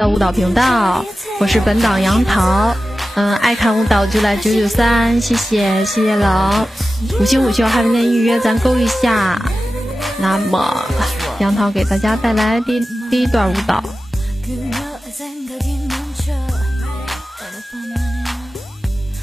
的舞蹈频道，我是本档杨桃。嗯，爱看舞蹈就来九九三，谢谢谢谢老五星五星，还有来预约，咱勾一下。那么，杨桃给大家带来第第一段舞蹈。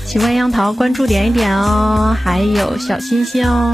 喜欢杨桃，关注点一点哦，还有小心心哦。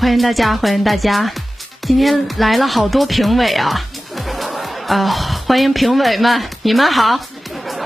欢迎大家，欢迎大家！今天来了好多评委啊，啊、欢迎评委们，你们好。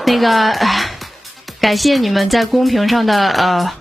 那个，感谢你们在公屏上的呃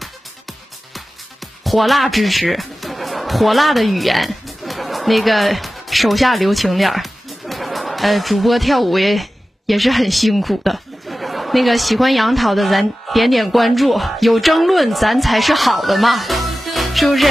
火辣支持，火辣的语言，那个手下留情点儿。呃，主播跳舞也也是很辛苦的。那个喜欢杨桃的，咱点点关注，有争论咱才是好的嘛，是不是？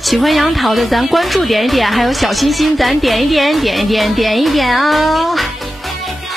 喜欢杨桃的，咱关注点一点，还有小心心，咱点一点，点一点，点一点哦。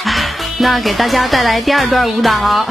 啊那给大家带来第二段舞蹈。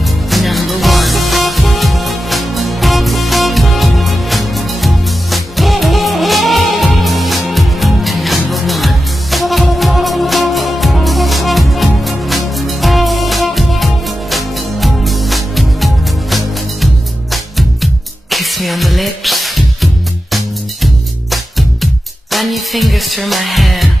Fingers through my hair.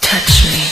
Touch me.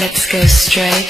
Let's go straight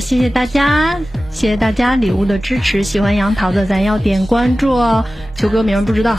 谢谢大家，谢谢大家礼物的支持。喜欢杨桃的，咱要点关注哦。求歌名不知道，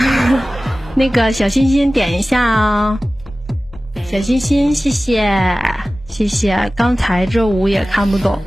那个小心心点一下啊、小心心，谢谢谢谢。刚才这舞也看不懂，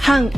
汉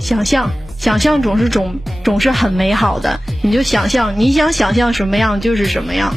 想象想象总是总总是很美好的，你就想象你想想象什么样就是什么样，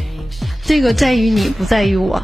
这个在于你不在于我。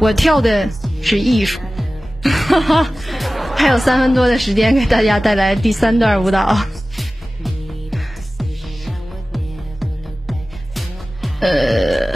我跳的是艺术，还有三分多的时间给大家带来第三段舞蹈。呃，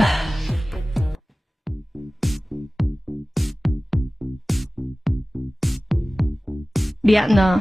脸呢？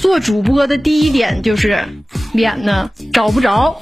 做主播的第一点就是脸呢找不着，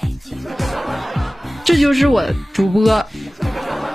这就是我主播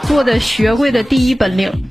做的学会的第一本领。